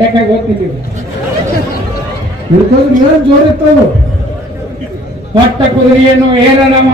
ಯಾಕಾಗಿ ಓದ್ತಿದ್ದೀವಿ. ಹಿಡ್ಕೊಂಡು ಏನು ಜೋರ್ ಇತ್ತು ಕೊಟ್ಟ ಕುದುರೆಯನ್ನು ಏರನವ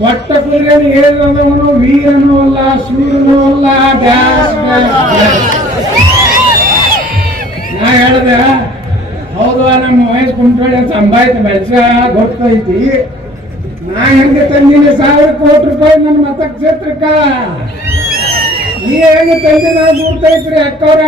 ಕೊಟ್ಟ ಕುದುರೆಯನ್ನು ಏರನವನು ವೀರನೂ ಅಲ್ಲ ಸೂರ್ಯನೂ ಅಲ್ಲ ಡ್ಯಾಸ್. ನಾ ಹೇಳ್ದೆ, ಹೌದು, ನಮ್ಮ ವಯಸ್ಸು ಕುಂಟ್ರೊಳ್ಳಿ ಸಂಭಾಯ್ತು ಬೆಳ್ಸ ಗೊತ್ತೈತಿ. ನಾ ಹೆಂಗೆ ತಂದಿನಿ ಸಾವಿರ ನನ್ನ ಮತಕ್ಷೇತ್ರಕ್ಕ ನೀ ತಂದೆ ನಾವು ನಾವು ಗುರ್ತೈತ್ರಿ ಅಕ್ಕವ್ರ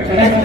ಕಡೆಗೆ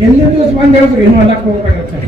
ಹಿಂದಿನ ದಿವಸ ಬಂದು ಹೇಳಿದ್ರು ಏನು ಅಲ್ಲಕ್ಕೆ ಹೋಗ್ಬೇಕಾಗತ್ತೆ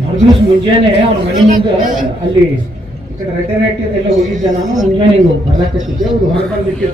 ಮರುದಿವ್ಸ ಮುಂಜಾನೆ ಅವ್ರ ಮನೆ ಮುಂದೆ ಅಲ್ಲಿ ಈ ಕಡೆ ರೆಡ್ಡೆ ರೆಡ್ಡಿ ಎಲ್ಲ ಹೋಗಿದ್ದೆ ನಾನು, ಮುಂಜಾನೆ ಹಿಂಗೆ ಬರ್ಲಾಕತ್ತಿದ್ದೆ ಅವ್ರು ಹೊರಗೆ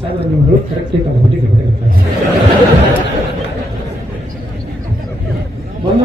ಸರ್ ನೀವು ಕರೆಕ್ಟ್ ಐತೆ ಹೊಡಿಗೆ